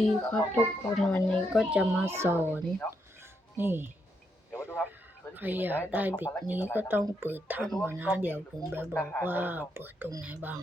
ดีครับทุกคนวันนี้ก็จะมาสอน นี่ใครอยากได้บิดนี้ก็ต้องเปิดถ้ำก่อนนะ เดี๋ยวผมไปบอกว่าเปิดตรงไหนบ้าง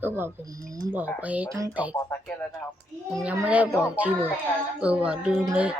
ก็บอกผมบอกไปตั้งแต่ผมยังไม่ได้บอกที่เลยเออว่าลืมเลย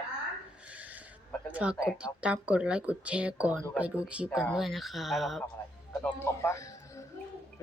ฝากกดติดตามกดไลค์กดแชร์ก่อนไปดูคลิปกันด้วยนะครัให้าบ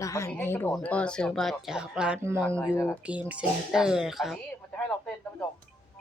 รหัสนี้ผมก็ซื้อมาจากร้านมองยูเกมเซ็นเตอร์นะครับ ให้เราเต้นท่านผู้ชม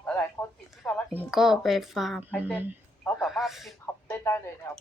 หลายๆคนติดที่ภารผกิจมก็ไปฟาร์ม ให้เต้นเขาสามารถพิมพ์คำเต้นได้เลยนะครับ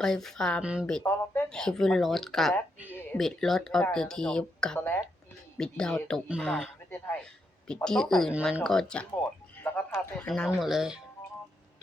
ไปฟาร์มบิดตอนเราเต้นเนี่ย Heavy Load กับบิดลดออฟเดอะทีฟกับ slash E บิดดาวตกมาไม่เต้นให้บิดที่อื่นมันก็จะโหมดแล้วก็ท่าเต้นอันนั้นหมดเลย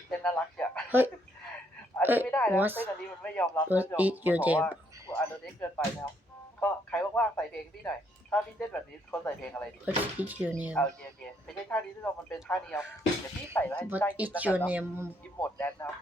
เต้นน่ารักจ้ะเฮ้ยอันนี้ไม่ได้นะ What- เต้นอันนี้มันไม่ยอมรับ What ท่านผู้ช is your บอกว่าอันนี้เกินไปแล้ว ก็ใครว่างๆใส่เพลงพี่หน่อย ถ้าพี่เต้นแบบนี้คนใส่เพลงอะไรดี What is your name เอาโอเคโอเคไม่ใช่ท่านี้ที่เรามันเป็นท่าเดียวเดี๋ยวพี่ใส่ไว้ให้ What ได้ยิ is นแล้วกั your นเนาะ name ยิมโหมดแดนนะครับ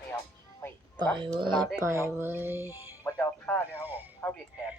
นี่ครับไม่ปล่อยเว้เวยลาเต้นปล่อยครับเว้ยมันจะเอาท่าเนี่ยครับผมท่าเวียงแขน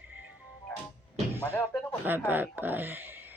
อะมาให้เราเต้นทั้งหมดไปไปห้าวิไป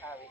ห้าวิ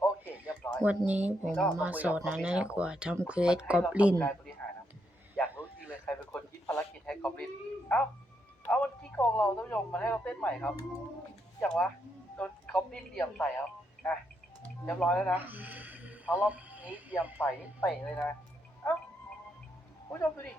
โอเคเรียบร้อย วันนี้ผมมาสอนอันนั้นดีกว่าทำเควสกอบลินมันให้เราทำการบริหารครับอยากรู้จริงเลยใครเป็นคนคิดภารกิจให้กอบลิน เอ้า เอามันที่โกงเราท่านผู้ชมมันให้เราเต้นใหม่ครับ อย่างวะ โดนกอบลินเหลี่ยมใส่ครับอะเรียบร้อยแล้วนะเพารอบนี้เหลี่ยมใส่นี่เตะเลยนะเอ้าผู้ชมดูดิ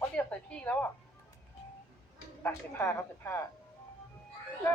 มันเหลี่ยมใส่พี่แล้วอะอะสิบห้าครับสิบห้าใช่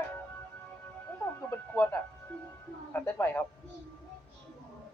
ผู้ชมคือมันควรอะอะเต้นใหม่ครับ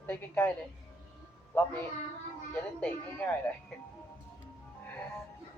เต้นใกล้ๆเลยรอบนี้อย่าได้เตะง่ายๆเลย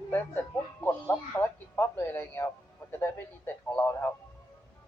เต้นเสร็จปุ๊บกดรับภารกิจปั๊บเลยอะไรเงี้ยครับมันจะได้ไม่รีเซ็ตของเรานะครับ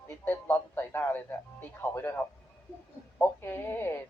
รีเต้นร้อนใส่หน้าเลยเนี่ยตีเข่าไปด้วยครับ โอเค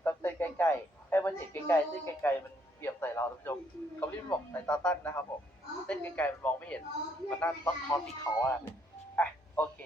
ต้องเต้นใกล้ๆให้มันเห็นใกล้ๆเต้นไกลๆมันเบียบใส่เราท่านผู้ชมเขาเรียกบอกสายตาตั้งนะครับผมเต้นไกลๆมันมองไม่เห็น มันนั่นต้องคอตีเขาอะอะโอเค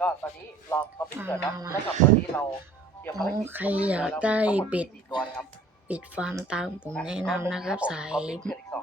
ก็ตอนนี้เราเขาไปเกิดแล้วแล้วกับตอนนี้เราเตรียมภารกิจใครอยากได้บิดสี่ตัวนะครับปิดฟาร์มตามผมแนะนำนะครับ สาย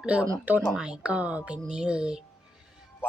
เริ่มต้นใหม่ก็เป็นนี้เลย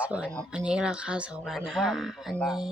ส่วนอันนี้ราคาสองล้านห้าอันนี้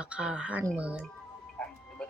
ราคาห้าหมื่น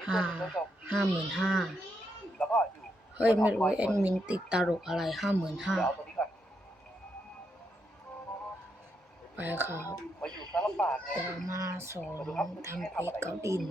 ห้าห้าหมื่นห้าแล้วก็อยู่เฮ้ย ไม่รู้แอดมินติดตลกอะไรห้าหมื่นห้าเดี๋ยวเอาตัวนี้ก่อนไปครับมาอยู่ซะลำบากไงเดี๋ยวมาสอนทำเควสเกาดิน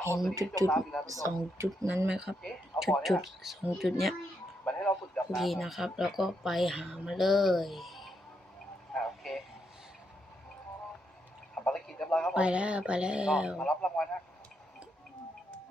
เห็นจุดจุดๆสองจุดนั้นไหมครับโอเคเอาจุพดอจุดๆสองจุดเนี้ยมันให้เราฝึกดำโอเคน้ำนะครับ แล้วก็ไปหามาเลย ไปมแล้วไปแล้ก็วมารับรางวัลฮะ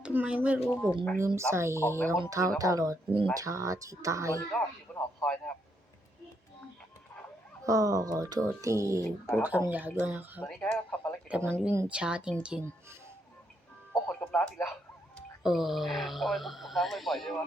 ทำไมไม่รู้ผมลืมใส่รองเท้าตลอดวิ่งช้าที่ตายตัวนี้ก็อยู่บนหอคอยนะครับ ก็ขอโทษที่พูดคำหยาบด้วยนะครัตัวบนี้จะให้เราทำภารกิจแต่มันวิ่งช้าจริง โอ้โหจมน้ำอีกแล้วๆ เออทำไมต้องจมน้ำบ่อยๆด้วยวะ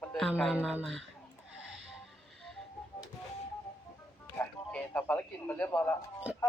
มันเดินอะไกลมามามา โอเคทำภารกิจมันเรียบร้อยแล้ว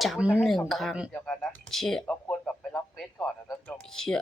จำหนึ่งครั้งเดียวกันนะเชื่อเราควรแบบไปรับเฟสก่อนนะท่านผู้ชมเชื่อ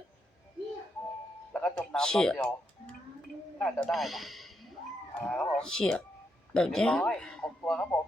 แล้วก็จมน้ำรเชื่อบอเดียวน่าจะได้นะอ่าครับผมเชื่อแบบเรียเนี้บยร้อยหกตัวครับผม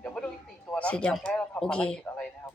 เดี๋ยวมาดูอีกสี่ตัวนะเสร็จยังจะให้เราทำโอภารเคกิจอะไรนะครับ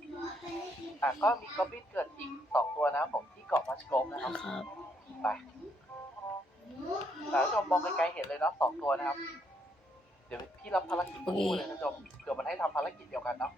อะก็มีกอบบินเกิดอีกสองตัวนะครับผมที่เกาะมัสโกมนะครับนะครับไปแต่ท่านผู้ชมมองไกลๆเห็นเลยเนาะสองตัวนะครับเดี๋ยวพี่รับภารกิจคู่เลยท่านผู้ชมเผื่อมันให้ทำภารกิจเดียวกันเนาะ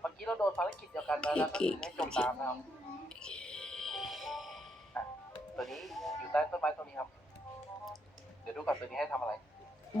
เมื่อกี้เราโดนภารกิจเดียวกันแล้วนะก็คือให้จมน้ำนะครับอะตัวนี้อยู่ใต้ต้นไม้ตัวนี้ครับ เดี๋ยวดูก่อนตัวนี้ให้ทำอะไร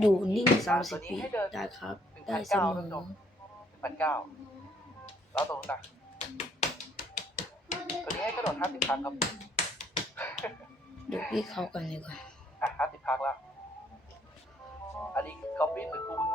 อยู่นิ่งสามสิบวิได้ครับ ได้เสมอพันเก้าแล้วตรงนั้นนะตัวนี้ให้กระโดดห้าสิบครั้งครับ เดี๋ยวพี่เข้ากันดีกว่าอะห้าสิบครั้งละ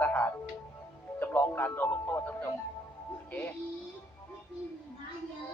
ทหารจำลองการโดนลงโทษท่านผู้ชมโอเค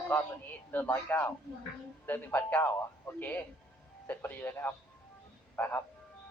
ก็ตัวนี้เดินร้อยเก้าเดินหนึ่งพันเก้าอะโอเค เสร็จพอดีเลยนะครับไปครับ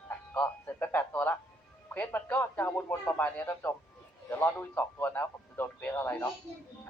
อะก็เสร็จไปแปดตัวละเควสมันก็จะวนๆประมาณนี้ท่านผู้ชมเดี๋ยวรอดูอีกสองตัวนะผมจะโดนเควสอะไรเนาะ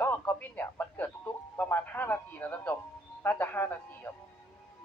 ก็กอบบินเนี่ยมันเกิดทุกๆประมาณห้านาทีนะท่านผู้ชมน่าจะห้านาทีครับ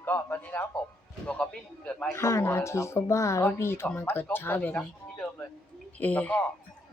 ก็ตอนนี้นะครับผมตัวกอบบินเกิดมาอีกสอห้างตัวนาแล้วทีนะครับก็บ้าแล้วพี่ทำไมเกิดช้าแบบนี้ที่เดิมเลยเอ๊ะ แล้วก็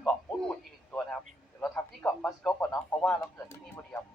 เกาะมุดอุดอีกหนึ่งตัวนะครับเดี๋ยวเราทำที่เกาะมัสโกก่อนเนาะเพราะว่าเราเกิดที่นี่พอดีครับ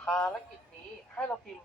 ภารกิจนี้ให้เราพิมพ์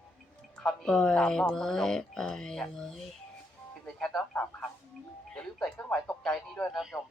คำนี้ปล่อยสามรอบเลท่านผู้ชยมปล่อยเลยพิมพ์ในแชทแล้วสามครั้งอย่าลืมใส่เครื่องหมายตกใจนี้ด้วยนะท่านผู้ชม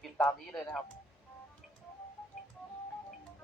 พิมพ์ตามนี้เลยนะครับ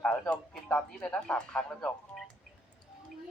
อ่าท่านผู้ชมพิมพ์ตามนี้เลยนะสามครั้งท่านผู้ชม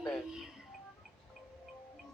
หนึ่ง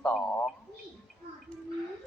สอง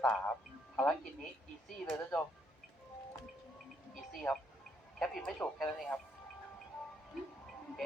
สามภารกิจนี้ easy เลยท่านผู้ชม easy ครับ แค่พิมพ์ไม่ถูกแค่นั้นเองครับ โอเค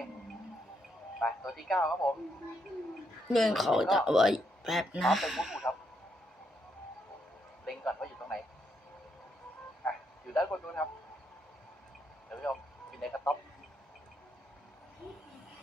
ไปตัวที่เก้าครับผมเรื่องเขาจะไว้แป๊บพร้อนะมเป็นผู้ถูกครับ เล็งก่อนว่าอยู่ตรงไหน อะ อยู่ด้านบนนู้นครับเดี๋ยวผู้ชมอยู่ในกระต๊อบ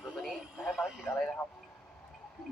ดูตัวนี้ให้ภารกิจอะไรนะครับ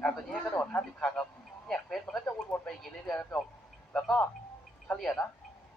อะตัวนี้ให้กระโดด 50 ครั้งครับ เนี่ยเฟสมันก็จะวนๆไปอย่างนี้เรื่อยๆนะผู้ชมแล้วก็เฉลี่ยนะ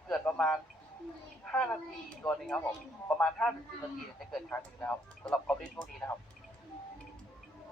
เกิดประมาณ 5 นาทีตัวหนึ่งครับผม ประมาณ5ถึง10นาทีจะเกิดครั้งหนึ่งนะครับสำหรับกอบลินพวกนี้นะครับ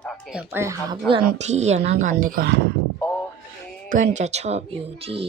โอเคเดี๋ยวไปหาเพื่อนที่อันนั้นก่อนดีกว่า โอเคเพื่อนจะชอบอยู่ที่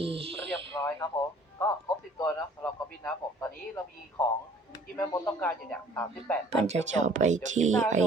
เรียบร้อยครับผม ก็ครบสิบตัวนะสำหรับกอบบินนะครับผม ตอนนี้เรามีของที่แม่มดต้องการอยู่เนี่ยสามสิบแปดเพื่อนจะชอบไปที่ไอ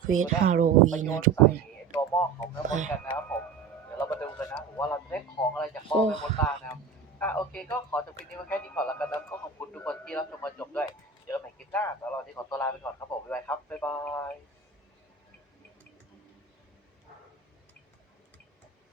เควสฮาโลวีนนะทุกคนตัวหม้อของแม่มดกันนะครับผม เดี๋ยวเรามาดูกันนะผมว่าเราจะได้ของอะไรจากหม้อแม่มดบ้างนะครับ อะโอเคก็ขอจบคลิปนี้ไว้แค่นี้ก่อนแล้วกันนะก็ขอบคุณทุกคนที่รับชมมาจบด้วยเจอกันใหม่คลิปหน้าสำหรับวันนี้ขอตัวลาไปก่อนครับผมบ๊ายบายครับบ๊ายบาย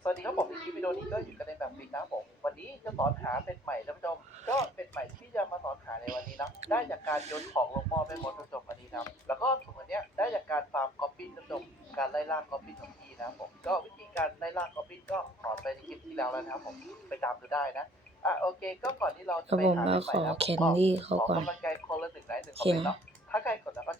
สวัสดีครับผมในคลิปวิดีโอนี้ก็อยู่กันในแบบฟรีนะผมวันนี้จะสอนหาเป็นใหม่ท่านผู้ชมก็เป็นใหม่ที่จะมาสอนหาในวันนี้นะได้จากการโยนของลงหม้อแม่มดท่านผู้ชมวันนี้นะแล้วก็ถุงอันเนี้ยได้จากการฟาร์มก๊อปปี้ท่านผู้ชมการไล่ล่าก๊อปปี้ของพี่นะผมก็วิธีการไล่ล่าก๊อปปี้ก็สอนไปในคลิปที่แล้วแล้วนะครับผมไปตามดูได้นะ อะโอเคก็ก่อนที่เราจะแล้วไปผมหาก็เป็นใหขม่อนะแคนผมก็ดี้ขเขาอก่อนกำลังใจคนละหนึ่งไลค์หนึ่งคอมเขียเมนนต์เนาะถ้าใครกดแล้วก็เ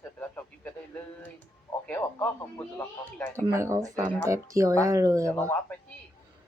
ชิญไปรับชมคลิปกันได้เลยโอเคผมก็ขอบคุณสำหรับกำลังใจทำไมเขาฟังแป๊บเดียวได้เลยเดี๋ยวเราวะวัดไปที่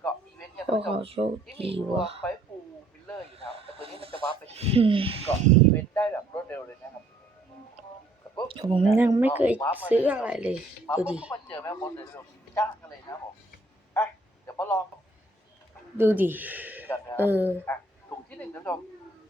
เกาะอีเวนต์กันพวท่ากนผู้ชเขามโชคที่มีดีตัววะไฟฟูมิลเลอร์อยู่นะครับแต่ตัวนี้มันจะวัดไปที่อืม เกาะอีเวนต์ได้แบบรวดเร็วเลยนะครับปุ๊บ ผมยังไม่เคยซื้ออะไรเลยมาดูปุ๊บดิก็มาเจอแม่มดเลยลูกจ้างกันเลยนะครับผมอะเดี๋ยวมาลองดูดิกันนะค เอรับออะถุงที่หนึ่งท่านผู้ชม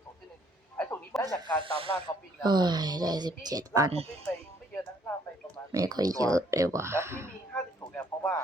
ถุงที่หนึ่งไอ้ถุงนี้ได้จากการตามล่าคอปปี้นะเอ้ยได้สิบเจ็ดอันล่า copy ไปไม่เยอะนะล่าไปประมาณไม่ค่อยเยอะเลยว่ะแล้วที่มีห้าสิบถุงเนี่ยเพราะว่า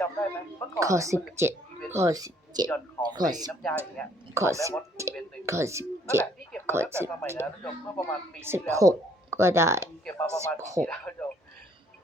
จำได้ไหมเมื่อก่อนขอสิบเจ็ดขอสิบเจ็ดหย่อนของขอในสิบน้ำยาอย่างเงี้ยขอแม่สิบมดอีเวนต์หนึ่งขอสิบนั่นเจ็แหดละที่เก็บขมาอตั้งแต่สิบสมัยนั้นท่านผู้ชมเมื่อประมาณปีสิที่บแล้วหกก็ได้เก็บมาประมาณสิบหปีกแล้วท่านผู้ชม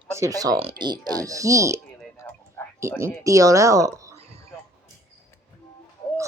มันสิบสองอีกไอ้ขี้โอเคเลยนะครับผมอะอีกโเคนิดเดียวแล้วโ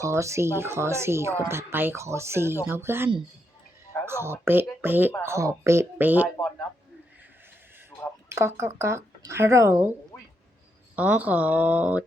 ขอสี่ขอสี่คนถัดไปขอสี่นะเพื่อน ขอเป๊ะเป๊ะขอเป๊ะเป๊ะลายบอลนะครับดูครับก๊อกก๊อกก๊อกฮัลโหลอุ้ยอ๋อขอ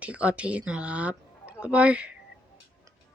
ทิกออทิกนะครับบ๊ายบาย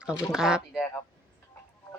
ขอบคุณครับสีแดงครับ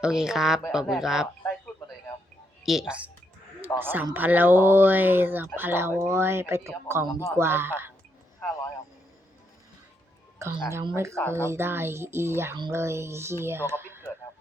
โอเคครับ ขอบคุณครับได้ชุดมาเลยนะครับ yes ต่อครับสามพันแล้วเว้ยสามพันแล้วเว้ยไปตกกล่องดีกว่าห้าร้อยครับ กล่องยังไม่เคยได้อีอย่างเลยเฮียตัวกระปิ้นเกิดครับ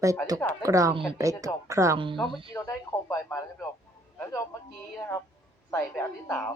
ไปตกกล่องไปตกกล่องก็เมื่อกี้เราได้โคมไฟมาแล้วท่านผู้ชมแล้วท่านผู้ชมเมื่อกี้นะครับ ใส่ไปอันที่สาม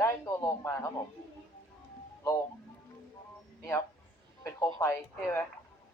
ได้ตัวลงมาครับผมลงนี่ครับเป็นโคมไฟเท่ไหม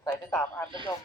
ใส่ไปสามอันท่านผู้ชม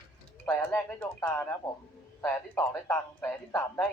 ใส่อันแรกได้ดวงตานะครับผมใส่อันที่สองได้ตังค์ใส่อันที่สามได้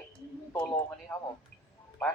ตัวลงอันนี้ครับผมมา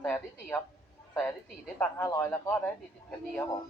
ใส่อันที่สี่ครับ ใส่อันที่สี่ได้ตังค์ห้าร้อยแล้วก็ได้สี่สิบแคนดี้ครับผม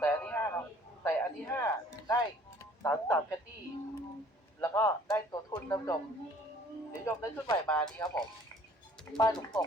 ใส่อันที่ห้าครับใส่อันที่ห้าได้สามสามแคนดี้แล้วก็ได้ตัวทุนท่านผู้ชมเดี๋ยวชมได้ชุดใหม่มานี่ครับผมป้ายหลุมศพ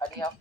อันนี้ครับ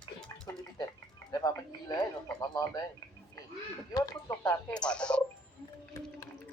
ทุนลิมิเต็ดได้มาเมื่อกี้เลยสดๆร้อนๆเลยนี่คิดว่าทุนดวงตาเท่กว่านะครับ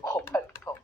โอ้ป้ายหลุมศพ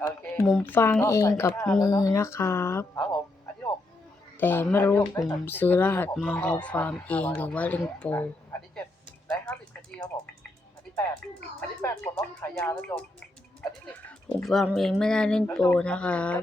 โอเคมุมฟังเองกับมือนะครับครับผมอันที่หก แต่ไม่รู้ว่าผมซื้อรหัสมาเขาฟาร์มเองหรือว่าเล่นโปรอันที่เจ็ดได้ห้าสิบนาทีครับผมอันที่แปดอันที่แปดกดล็อกขายยาแล้วจบอันที่สิบผมฟาร์มเองไม่ได้เล่นโปรนะครับ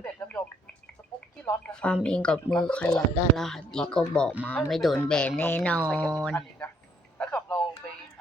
ฟาร์มเองกับมือใครอยากได้รหัสดีก็บอกมาไม่โดนแบนแน่นอน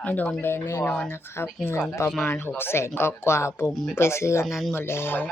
ไม่โดนแบนแน่นอนนะครับ เงินประมาณหกแสนก็กว่าผมไปซื้อนั้นหมดแล้ว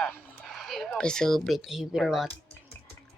ไปซื้อบ็ดให้วิลอต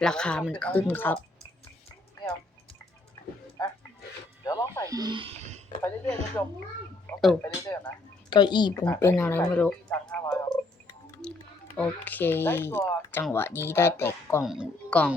ราคามันขึ้นครับเนี่ยครับอะเดี๋ยวลองใส่ดูไปเรื่อยๆท่านผู้ชมลองเอใส่อไปเรื่อยๆนะเก้าอี้ผมเป็นอะไรไม่รู้ตังค์ห้าร้อยครับโอเคได้ตัวจังหวะนี้ได้แต่กล่องกล่อง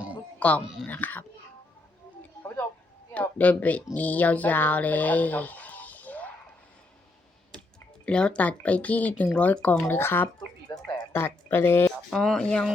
กล่องนะครับท่านผู้ชมนี่ครับด้วยเบ็ดนี้ยาวๆเลย แล้วตัดไปที่หนึ่งร้อยกล่องเลยครับชุดปีละแสนตัดไปเลย อ๋อ ยัง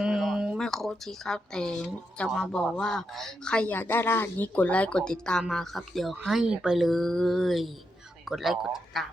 ไม่ครบทีครับ แต่จะมาบอกว่า ใครอยากได้รหัสนี้กดไลค์กดติดตามมาครับ เดี๋ยวให้ไปเลย กดไลค์กดติดตาม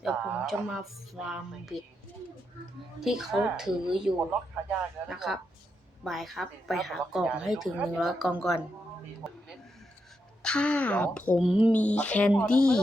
เดี๋ยวผมจะมาฟาร์มบิดที่เขาถืออยู่นะนะครับบายครับ ไปหากล่องให้ถึงหนึ่งร้อยกล่องก่อน ถ้าผมมีแคนดี้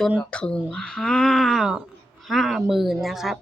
จนถึงห้าห้าหมื่นนะครับ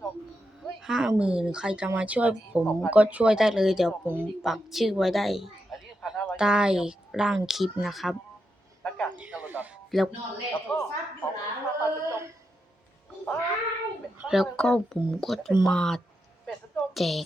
ห้าหมื่นใครจะมาช่วยผมก็ช่วยได้เลย เดี๋ยวผมปักชื่อไว้ได้ ใต้ล่างคลิปนะครับหน้ากากที่กำลังดับแล้วแล้วก็ของมาตอนจบแล้วก็ผมก็จะมาเป็ดจบแจก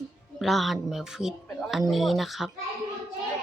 รหัสแมวฟิตอันนี้นะครับ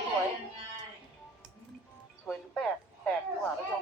สวยสวยหรือแปลกแปลกดีกว่าท่านผู้ชม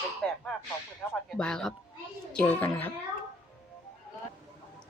เป็นแปลกมากสองหมื่นห้าพันบายครับ เจอกันครับ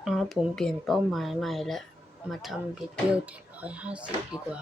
อ๋อผมเปลี่ยนเป้าหมายใหม่แล้วมาทำบิดเบี้ยวเจ็ดร้อยห้าสิบดีกว่า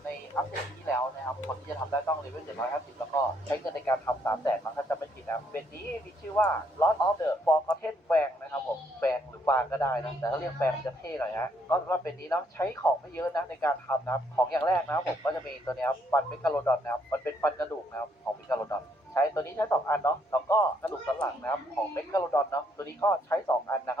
ในอัปเดตที่แล้วนะครับ คนที่จะทำได้ต้องเลเวล750 แล้วก็ใช้เงินในการทำ3แสนมั้งถ้าจำไม่ผิดนะ เป็นนี้มีชื่อว่า Lost of the Forgotten Fang นะครับผมแฟงหรือฟางก็ได้นะ แต่ถ้าเรียกแฟงจะเท่หน่อยนะก็สำหรับเป็นนี้เนาะใช้ของไม่เยอะนะในการทำนะครับ ของอย่างแรกนะครับผมก็จะมีตัวนี้ครับฟันเมกาโลดอนนะครับ มันเป็นฟันกระดูกนะครับของเมกาโลดอน ใช้ตัวนี้ใช้ 2 อันเนาะแล้วก็กระดูกสันหลังนะครับของเมกาโลดอนเนาะตัวนี้ก็ใช้ 2 อันนะค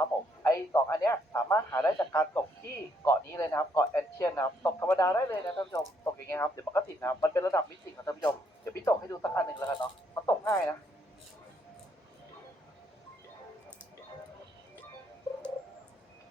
รับผมไอ้สองอันเนี้ยสามารถหาได้จากการตกที่เกาะนี้เลยนะครับเกาะแอนเชียนนะครับตกธรรมดาได้เลยนะท่านผู้ชมตกอย่างเงี้ยครับเดี๋ยวมันก็ติดนะครับมันเป็นระดับมิติของท่านผู้ชมเดี๋ยวพี่ตกให้ดูสักอันหนึ่งแล้วกันเนาะมันตกง่ายนะ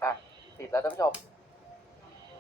อะติดแล้วท่านผู้ชม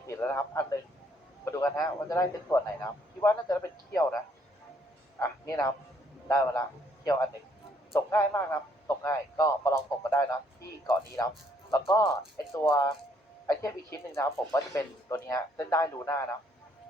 ติดแล้วนะครับ อันหนึ่งมาดูกันฮะว่าจะได้เป็นส่วนไหนนะครับคิดว่าน่าจะได้เป็นเขี้ยวนะอะนี่นะครับ ได้มาละเที่ยวอันหนึ่งตกง่ายมากนะครับตกง่ายก็มาลองตกกันได้นะที่เกาะนี้นะครับแล้วก็ไอตัวไอเทมอีกชิ้นหนึ่งนะครับผมก็จะเป็นตัวนี้ฮะเส้นได้ลูน่านะ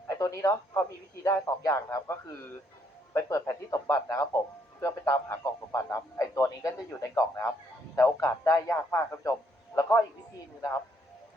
ไอตัวนี้เนาะก็มีวิธีได้สองอย่างนะครับ ก็คือไปเปิดแผนที่สมบัตินะครับผมเพื่อไปตามหากล่องสมบัตินะครับ ไอตัวนี้ก็จะอยู่ในกล่องนะครับ แต่โอกาสได้ยากมากท่านผู้ชม แล้วก็อีกวิธีหนึงนะครับ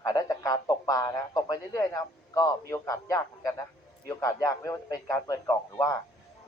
หาได้จากการตกปลานะตกไปเรื่อยๆนะครับ ก็มีโอกาสยากเหมือนกันนะมีโอกาสยากไม่ว่าจะเป็นการเปิดกล่องหรือว่า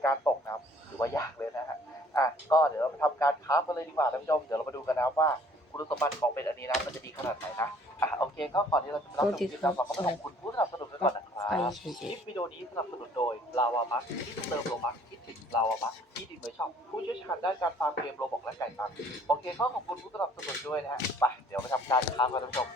การตกนะครับถือว่ายากเลยนะฮะอะก็เดี๋ยวเราไปทำการคราฟกันเลยดีกว่าท่านผู้ชมเดี๋ยวเรามาดูกันนะครับว่าคุณสมบัติของเป็ดอันนี้นะมันจะดีขนาดไหนนะอะโอเคก็ก่อนที่เราจะไปรับชมคลิปนะครับเราก็ต้องขอบคุณผู้สนับสนุนไว้ก่อนนะครับไปเฉคลิยปวิดีโอนี้สนับสนุนโดยลาวาบัคที่เติมโลบัคคิดถึงลาวาบัคที่ดีเมอร์ช็อปผู้เชี่ยวชาญด้านการฟาร์มเกมโรบอกและไก่ตันโอเคก็ขอบคุณผู้สนับสนุนด้วยนะฮะไปเดี๋ยวไปทำการคราฟกันท่านผู้ชม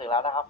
ถึงแล้วนะครับ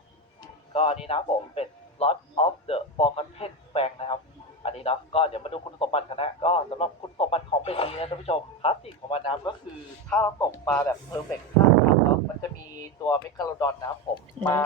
ก็อันนี้นะผมเป็น Lot of the Forgotten Fang นะครับ อันนี้เนาะก็เดี๋ยวมาดูคุณสมบัติกันนะ ก็สำหรับคุณสมบัติของเป็ดอันนี้นะท่านผู้ชมพลาสติกของมันนะครับก็คือถ้าเราตกปลาแบบเพอร์เฟกต์ข้ามทำเนาะมันจะมีตัวเมกาโลดอนนะครับผมมา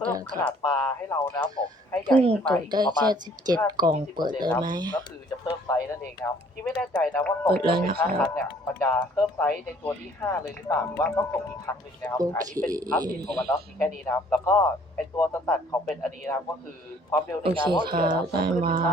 เพิ่มขนาดปลาให้เรานะครับผมให้ใหญ่เพิ่งขึ้นกมาดอีกได้ประมาแค่ณสิบเจ็ดกล่องเปิดเลยไหม ก็คือจะเพิ่มไซส์นั่นเองครับ ที่ไม่แน่ใจนะว่าตเปิกดเลยเป็นนะครับห้าครั้งเนี่ยมันจะเพิ่มไซส์ในตัวที่5เลยหรือเปล่าหรือว่าต้องตกอีกครั้งหนึ่งนะครับโอเคอันนี้เป็นพาสติกของมันเนาะมีแค่นี้นะครับ แล้วก็ไอตัวสแตทของเป็นอันนี้นะครับก็คือความเร็วในการโอรอดเคเรือนะครับได้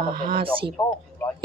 มาขึ้นห้าสิบโชค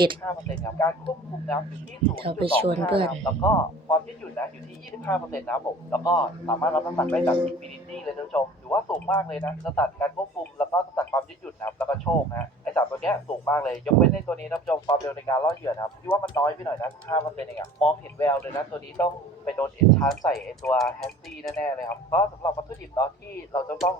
125%ครับการควบคุมน้ำอยู่ที่เดี๋ยวไปชวนเพื่อน0.25แล้วก็ความยืดหยุ่นนะอยู่ที่25%นะครับผมแล้วก็สามารถรับน้ำหนักได้จาก Infinity เลยท่านผู้ชมถือว่าสูงมากเลยนะสแตทการควบคุมแล้วก็สแตทความยืดหยุ่นนะครับแล้วก็โชคนะไอ้สามตัวเนี้ยสูงมากเลยยกเว้นในตัวนี้นะผู้ชมความเร็วในการล่อเหยื่อนะครับที่ว่ามันน้อยไปหน่อยนะ5เปอร์เซ็นต์เองอะมองเห็นแววเลยนะ ตัวนี้ต้องไปโดนเอ็นชานใส่ไอตัวแฮนซี่แน่ๆเลยครับ ก็สำหรับวัตถุดิบเนาะที่เราจะต้อง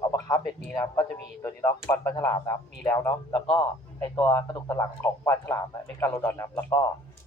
เอามาค้าเป็ดนี้นะครับ ก็จะมีตัวนี้เนาะฟันปลาฉลามนะครับมีแล้วเนาะแล้วก็ไอตัวกระดูกสันหลังของปลาฉลามนะเมกาโลดอนนะครับแล้วก็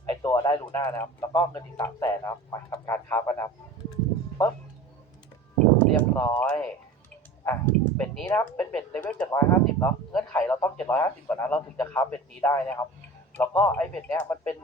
ไอตัวได้ลูน่านะครับ แล้วก็เงินอีกสามแสนนะครับมาทำการค้ากันนะครับปึ๊บเรียบร้อยอะเบ็ดนี้นะครับเป็นเบ็ดเลเวล750เนาะเงื่อนไขเราต้อง 750ก่อนนะเราถึงจะค้าเบ็ดนี้ได้นะครับ แล้วก็ไอเบ็ดเนี้ยมันเป็น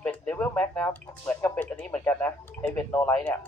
เบ็ดเลเวลแม็กนะครับ เหมือนกับเบ็ดอันนี้เหมือนกันนะ ไอเบ็ดโนไลท์เนี่ย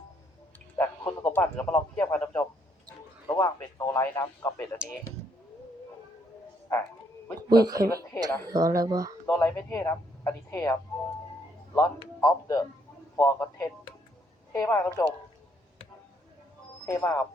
แต่คุณสมบัติเดี๋ยวมาลองเทียบกันท่านผู้ชม ระหว่างเบ็ดโนไลท์นะครับกับเบ็ดอันนี้ อะเฮ้ยอุ้ยเบ็ดอันนี้มันเท่นะเหลืออะไรวะโนไลท์ไม่เท่นะครับอันนี้เท่ครับ Lot of the Forgotten เท่มากท่านผู้ชม เท่มากครับ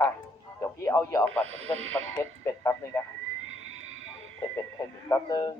อะ เดี๋ยวพี่เอาเหยื่อออกก่อนเดี๋ยวพี่จะมันเทสเป็ดแป๊บนึงนะเทสเป็ดเทสเป็ดแป๊บนึง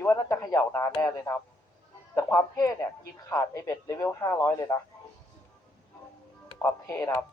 คิดว่าน่าจะเขย่านานแน่เลยนะครับ แต่ความเท่เนี่ยกินขาดไอเบ็ดเลเวลห้าร้อยเลยนะ ความเท่นะครับ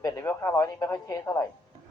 เบ็ดเลเวลห้าร้อยนี่ไม่ค่อยเท่เท่าไหร่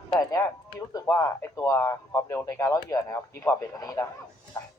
แต่เนี้ยพี่รู้สึกว่าไอตัวความเร็วในการล่อเหยื่อนะครับดีกว่าเบ็ดอันนี้นะ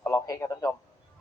มาลองเทสกันท่านผู้ชม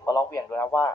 มาลองเหวี่ยงดูนะว่า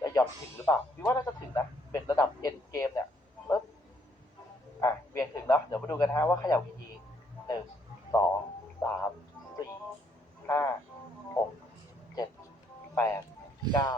จะหย่อนถึงหรือเปล่าพี่ว่าน่าจะถึงนะ เป็นระดับเอ็นเกมเนี่ยปึ๊บอะเหวี่ยงถึงนะเดี๋ยวมาดูกันนะฮะว่าเขย่ากี่ทีหนึ่งสองสามสี่ห้า แปดเก้า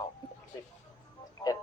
สิบเอ็ด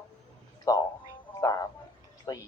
สองสามสี่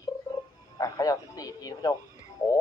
อะเขย่าสิบสี่ทีท่านผู้ชมโอ้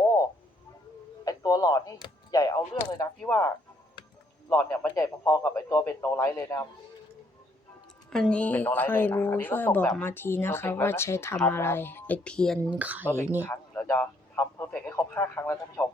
ไอตัวหลอดนี่ใหญ่เอาเรื่องเลยนะพี่ว่า หลอดเนี่ยมันใหญ่พอๆกับไอตัวเบนโนไลท์เลยนะครับ อันนี้เป็นน้องไลท์ใครรู้เลยนะอันนี้ช่วยต้องบอกแบบมาทีนะคะ perfect ว่าแล้วนะใช้ทำอะไร ไอเทียนไขเพอร์เฟกเนี่ยครั้งเราจะทำเพอร์เฟกให้ครบห้าครั้งแล้วท่านผู้ชม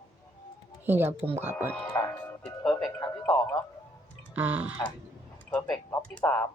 นี่เดี๋ยวผมกลับไปอะติดเพอร์เฟกครั้งที่สองเนาะอ่า เพอร์เฟกรอบที่สาม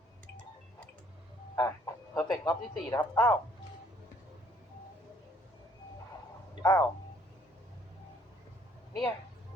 อะเพอร์เฟกรอบที่สี่นะครับ อ้าว อ้าว เนี่ย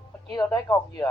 เมื่อกี้เราได้กองเหยื่อ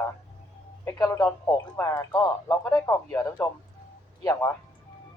เอ็กการโดอนโผล่ขึ้นมาก็เราก็ได้กองเหยื่อท่านผู้ชมอย่างวะ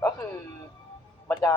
ก็คือมันจะ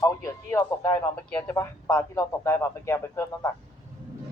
เอาเหยื่อที่เราตกได้มาเมื่อกี้ใช่ปะปลาที่เราตกได้มาเมื่อกี้ไปเพิ่มน้ำหนัก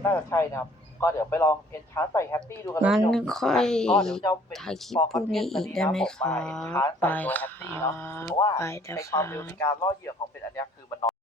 น่าจะใช่นะครับ ก็เดี๋ยวไปลองเอนชาร์ใส่แฮตตี้ดูกันงั้นท่านผู้ชมค่อยก็เดี๋ยวจะเอาเป็นถ่ายคลิปฟอร์พรุ่งนี้อีกได้ไหมครับผมมาไป enchant ใส่ตัวค Happy รัเนาะบเพราะว่าไปนะในคควารัมเร็วในบการล่อเหยื่อของเป็ดอันเนี้ยคือมันน้อย